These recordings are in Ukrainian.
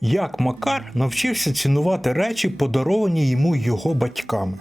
Як Макар навчився цінувати речі, подаровані йому його батьками.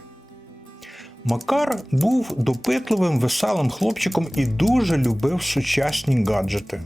Макар був допитливим, веселим хлопчиком і дуже любив сучасні гаджети.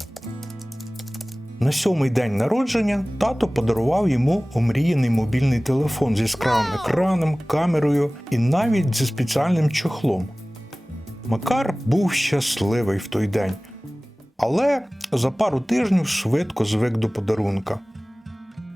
На сьомий день народження тато подарував йому омріяний мобільний телефон зі яскравим екраном, камерою і навіть зі спеціальним чохлом. Макар був щасливий в той день, але за пару тижнів швидко звик до подарунка.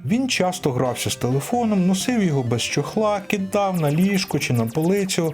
Він часто грався з телефоном, носив його без чохла, кидав на ліжко чи на полицю,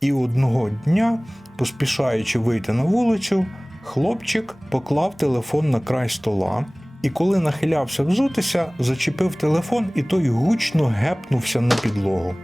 і одного дня, поспішаючи вийти на вулицю, хлопчик поклав телефон на край стола, і коли нахилявся взутися, зачепив телефон, і той гучно гепнувся на підлогу.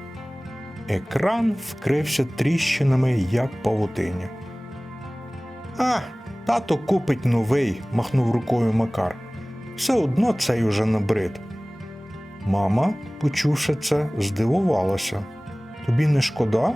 Екран вкрився тріщинами, як павутиня. А, тато купить новий, махнув рукою Макар. Все одно цей уже набрид. Мама, почувши це, здивувалася. Тобі не шкода?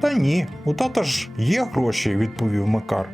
Та ні, у тата ж є гроші, відповів Макар.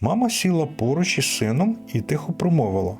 Мама сіла поруч із сином і тихо промовила: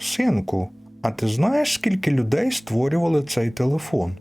Синку, а ти знаєш, скільки людей створювали цей телефон?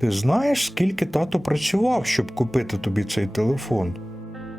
Ти знаєш, скільки тато працював, щоб купити тобі цей телефон?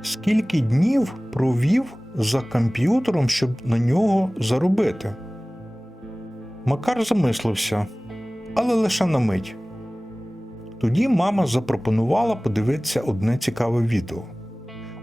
Скільки днів провів за комп'ютером, щоб на нього заробити? Макар замислився, але лише на мить. Тоді мама запропонувала подивитися одне цікаве відео.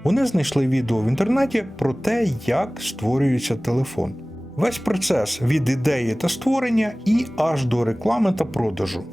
Вони знайшли відео в інтернеті про те, як створюється телефон. Весь процес від ідеї та створення і аж до реклами та продажу.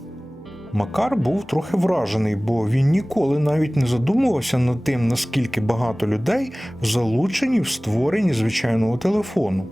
Макар був трохи вражений, бо він ніколи навіть не задумувався над тим, наскільки багато людей залучені в створенні звичайного телефону.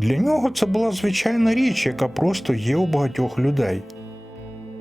Для нього це була звичайна річ, яка просто є у багатьох людей.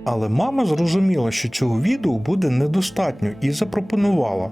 Але мама зрозуміла, що цього відео буде недостатньо і запропонувала: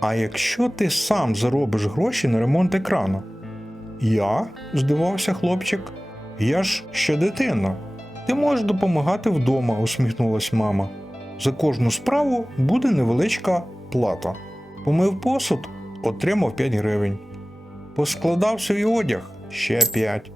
А якщо ти сам заробиш гроші на ремонт екрану? Я? здивувався хлопчик. Я ж ще дитина. Ти можеш допомагати вдома, усміхнулась мама. За кожну справу буде невеличка плата. Помив посуд, отримав 5 гривень. Поскладав свій одяг ще 5.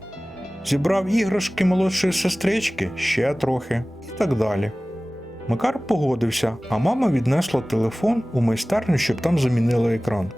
Зібрав іграшки молодшої сестрички ще трохи і так далі. Макар погодився, а мама віднесла телефон у майстерню, щоб там замінили екран.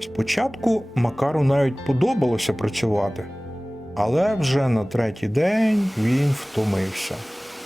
Спочатку Макару навіть подобалося працювати, але вже на третій день він втомився.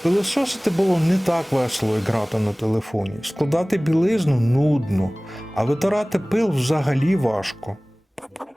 Пилососити було не так весело як грати на телефоні, складати білизну нудно, а витирати пил взагалі важко.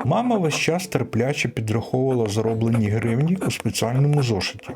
Мама весь час терпляче підраховувала зароблені гривні у спеціальному зошиті.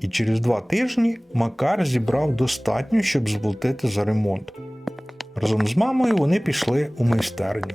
І через два тижні Макар зібрав достатньо, щоб зплатити за ремонт. Разом з мамою вони пішли у майстерню.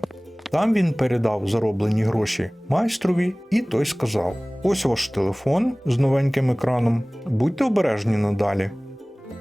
Там він передав зароблені гроші майстрові, і той сказав: Ось ваш телефон з новеньким екраном. Будьте обережні надалі.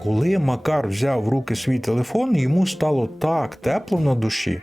Коли Макар взяв в руки свій телефон, йому стало так тепло на душі.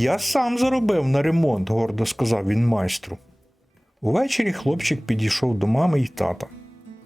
Я сам заробив на ремонт, гордо сказав він майстру. Увечері хлопчик підійшов до мами й тата.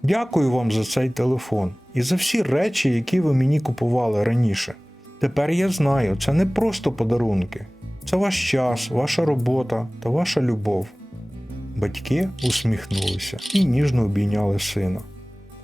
Дякую вам за цей телефон і за всі речі, які ви мені купували раніше. Тепер я знаю, це не просто подарунки, це ваш час, ваша робота та ваша любов. Батьки усміхнулися і ніжно обійняли сина.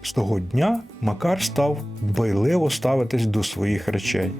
З того дня Макар став дбайливо ставитись до своїх речей.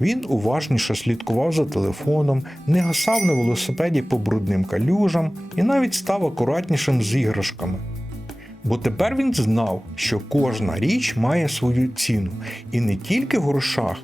Він уважніше слідкував за телефоном, не гасав на велосипеді по брудним калюжам і навіть став акуратнішим з іграшками. Бо тепер він знав, що кожна річ має свою ціну, і не тільки в грошах,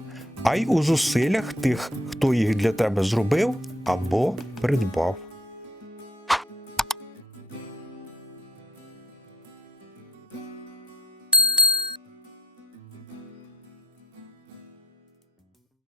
а й у зусиллях тих, хто їх для тебе зробив або придбав.